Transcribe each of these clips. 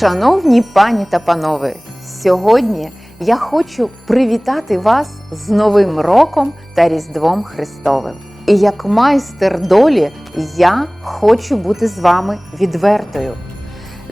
Шановні пані та панове, сьогодні я хочу привітати вас з Новим роком та Різдвом Христовим. І як майстер долі я хочу бути з вами відвертою.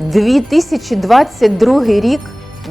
2022 рік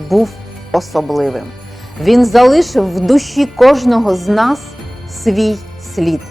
був особливим. Він залишив в душі кожного з нас свій слід.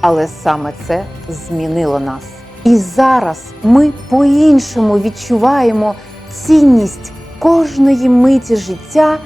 Але саме це змінило нас. І зараз ми по-іншому відчуваємо цінність кожної миті життя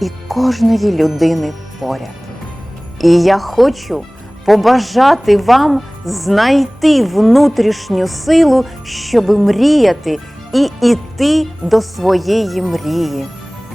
і кожної людини поряд. І я хочу побажати вам знайти внутрішню силу, щоб мріяти і іти до своєї мрії.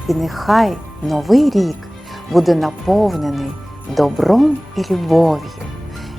І нехай новий рік буде наповнений добром і любов'ю,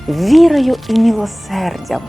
вірою і милосердям,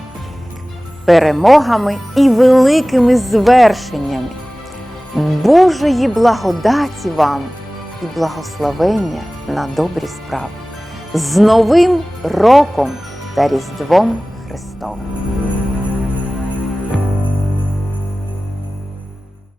перемогами і великими звершеннями, Божої благодаті вам і благословення на добрі справи з Новим роком та Різдвом Христовим!